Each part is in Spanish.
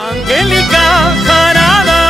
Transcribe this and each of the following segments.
Angélica Jarada,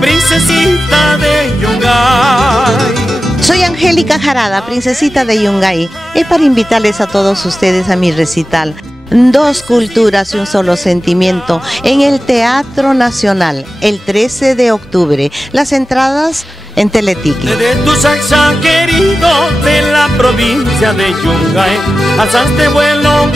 princesita de Yungay. Soy Angélica Jarada, princesita de Yungay. Es para invitarles a todos ustedes a mi recital Dos culturas y un solo sentimiento en el Teatro Nacional el 13 de octubre. Las entradas en Teletiki. De tu saxa querido de la provincia de Yungay, alzaste vuelo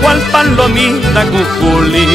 cual palomita cuculí.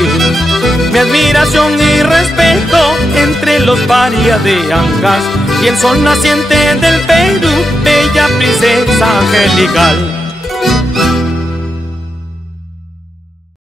Mi admiración y respeto entre los parias de Ancas y el sol naciente del Perú, bella princesa angelical.